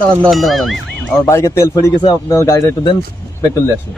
দাঁড়ান দাঁড়ান দাঁড়ান আমার বাইকে তেল ফুরিয়ে গেছে আপনার গাড়িটা একটু দেন পেট্রোল দিয়ে আসুন।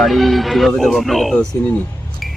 গাড়ি কীভাবে দেবো আপনাকে তো চিনিনি।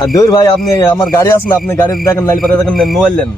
আর দূর ভাই আপনি আমার গাড়ি আছে না আপনি গাড়ি দেখেন লাইল পারে দেখেন মোবাইল নেন।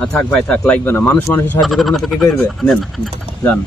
আর থাক ভাই থাক লাগবে না। মানুষ মানুষের সাহায্য করবে না তো কে করবে? নেন যান।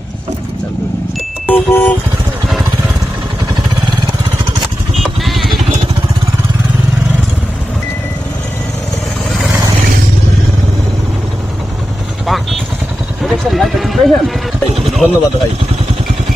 ধন্যবাদ ভাই।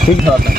ঠিক আছে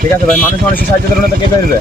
ঠিক আছে ভাই মানুষ মানুষের সাহায্য করবে তো কে করবে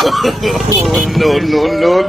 Oh, no, no, no,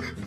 no.